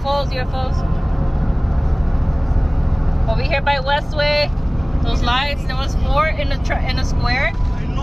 UFOs, UFOs. Over here by Westway, those lights. There was four in a in a square,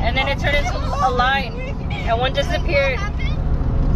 and then it turned into a line, and one disappeared.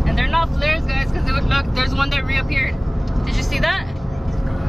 And they're not flares, guys, because look, there's one that reappeared. Did you see that?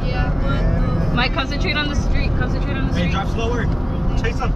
Yeah. Mike, concentrate on the street. Concentrate on the street. Hey, drive slower. Chase them.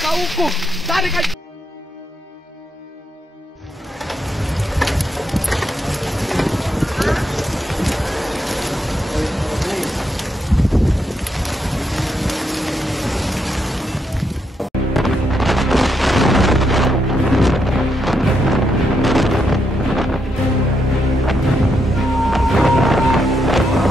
Oh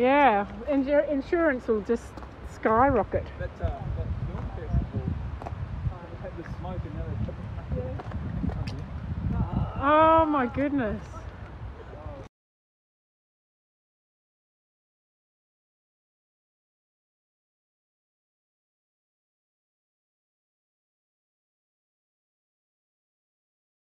Yeah, and your insurance will just skyrocket. But, uh, but film festival had the smoke and now they Oh my goodness.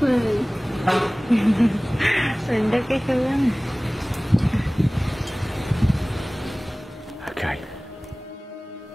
Okay.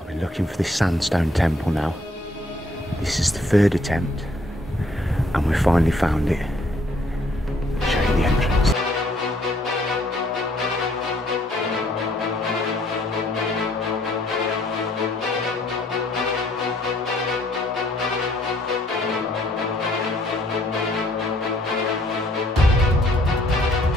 I've been looking for this sandstone temple now. This is the third attempt, and we finally found it.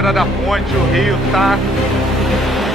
A cabeceira da ponte, o rio tá.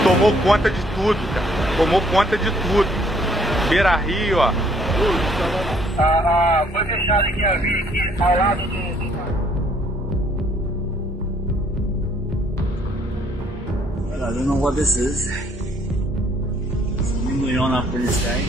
Tomou conta de tudo, cara. Tomou conta de tudo. Beira Rio, ó. Ah, foi fechado aqui a via aqui ao lado do. I don't know what this is. Something going on after this guy.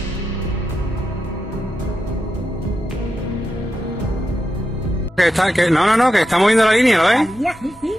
Que está, que, no, no, no, que está moviendo la línea, ¿lo ves?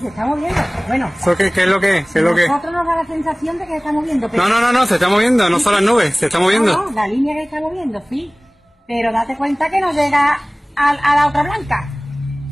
Se está moviendo. Bueno, ¿Eso qué, qué es lo que es? ¿Qué es lo que es? nosotros nos da la sensación de que se está moviendo. Pero No, no, no, no, se está moviendo, no son las nubes, se está No, moviendo. no, la línea que está moviendo, sí. Pero date cuenta que no llega a, a la otra blanca.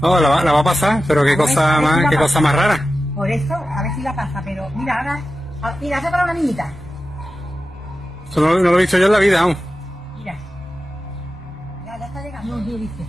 Oh, la, va- la va a pasar, pero qué cosa más, qué cosa más rara. Por eso, a ver si la pasa. Pero mira, ahora, Ah, Mira, hace para una niñita. Eso no, no lo he visto yo en la vida aún. Mira. Ya, ya está llegando. No, no, viste.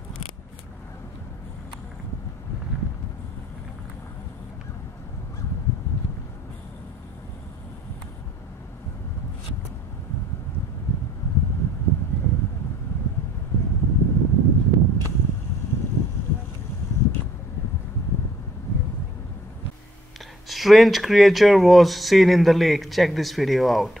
Strange creature was seen in the lake. Check this video out.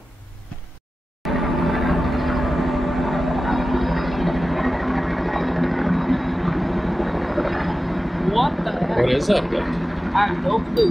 What the heck? What is that? I have no clue.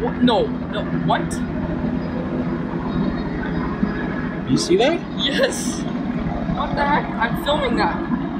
What? No, no, what? You see that? Yes! What the heck? I'm filming that.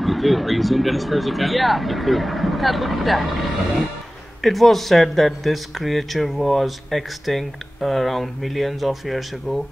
You too. Are you zoomed in as far as you can? Yeah. Me too. Dad, look at that. It was said that this creature was extinct around millions of years ago,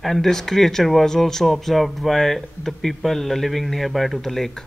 and this creature was also observed by the people living nearby to the lake.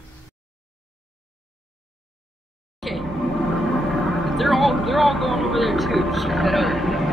Okay. They're all they're all going over there too. Check that out.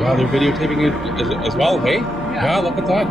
Wow, they're videotaping it as, as well, hey? Yeah. Wow, look at that.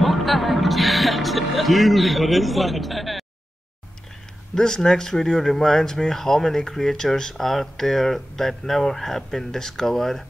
What the heck? Dude, what is What that? This next video reminds me how many creatures are there that never have been discovered.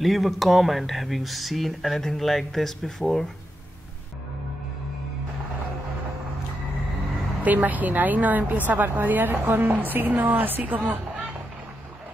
Leave a comment. Have you seen anything like this before? ¿Te imaginas? Y nos empieza a parpadear con signos así como...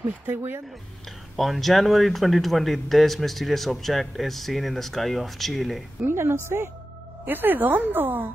Me estoy guiando. On January 2020, this mysterious object is seen in the sky of Chile. Mira, no sé. Es redondo.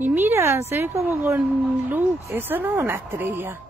Y mira, se ve como con luz. Eso no es una estrella.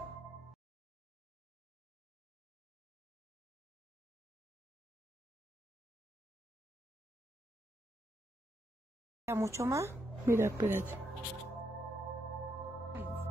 ¿Mucho más? Mira, espérate.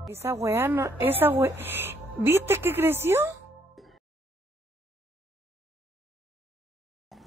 Esa weá no... Esa weá... ¿Viste que creció?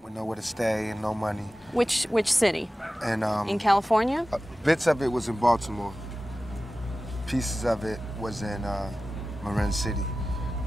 with nowhere to stay and no money. Which which city? And um, In California? uh, bits of it was in Baltimore. Pieces of it was in uh, Marin City,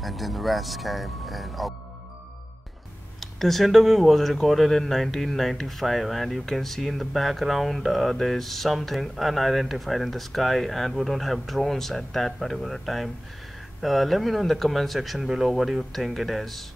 and then the rest came in. This interview was recorded in 1995, and you can see in the background uh, there is something unidentified in the sky, and we don't have drones at that particular time. Uh, let me know in the comment section below what do you think it is.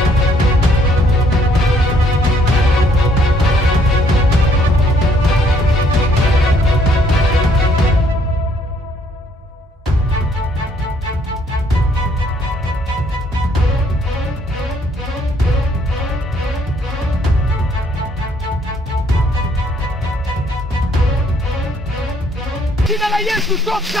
Jina la Yesu toka,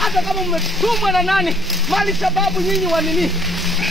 hata kama umetumwa na nani, mali shababu nyinyi wa nini,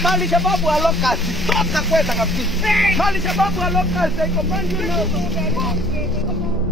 mali shababu wa locust, toka kwenda kabisa, mali shababu wa locust, I command you now.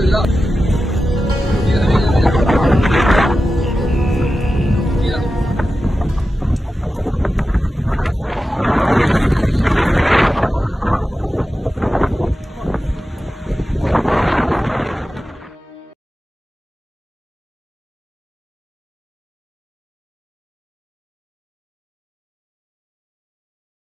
里了。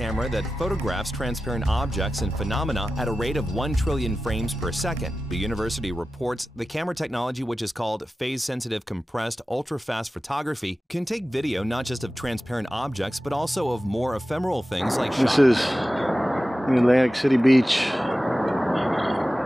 Camera that photographs transparent objects and phenomena at a rate of 1 trillion frames per second. The university reports the camera technology, which is called phase sensitive compressed ultra fast photography, can take video not just of transparent objects but also of more ephemeral things like This is Atlantic City Beach.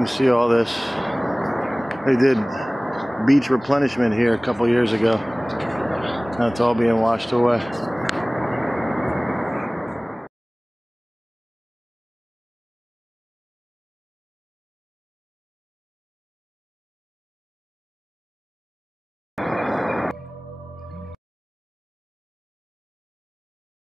You see all this. They did beach replenishment here a couple years ago. Now it's all being washed away.